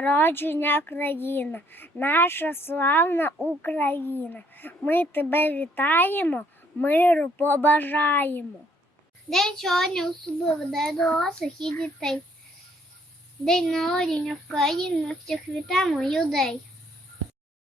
народження країна, наша славна Україна. Ми тебе вітаємо, миру побажаємо. День сьогодні особливо для дорослих і дітей. День народження України ми всіх вітаємо людей.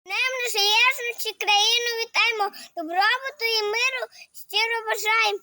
Днем Незалежності країну вітаємо, добробуту і миру щиро бажаємо.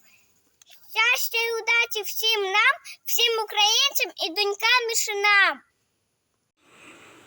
Щастя і удачі всім нам, всім українцям і донькам і шинам.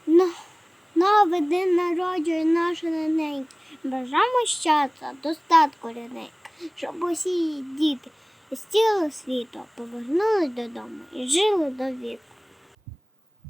Новий день народження нашої неньки. Бажаємо щастя, достатку рененьки, щоб усі діти з цілого світу повернулись додому і жили до віку.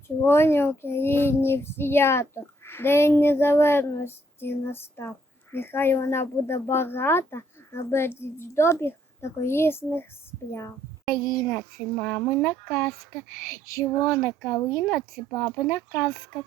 Сьогодні в Україні свято, День Незалежності настав. Нехай вона буде багата на безліч добрих корисних справ. Україна це мамина казка, червона калина це бабина казка.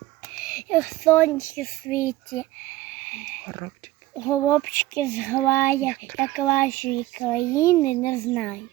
Як сонячні світі, голубчики з глая, як вашої країни не знаю.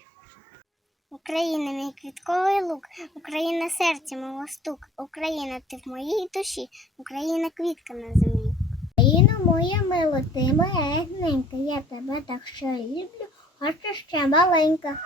Україна, мій квітковий лук, Україна серце мого стук, Україна, ти в моїй душі, Україна квітка на землі. Україна моя мила, ти моя ягненька, я тебе так що люблю, хочу ще маленька.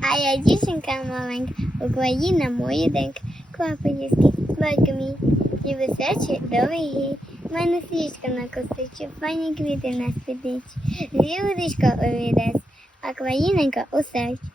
А я дівчинка маленька, Україна моя денька, клапанівський, батько мій, і висячий дорогий. Мене свічка на костичі, пані квіти на спідниці, звірочка у відець, а країненька у серці.